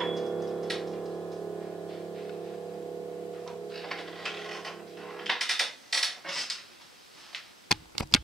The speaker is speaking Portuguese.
Música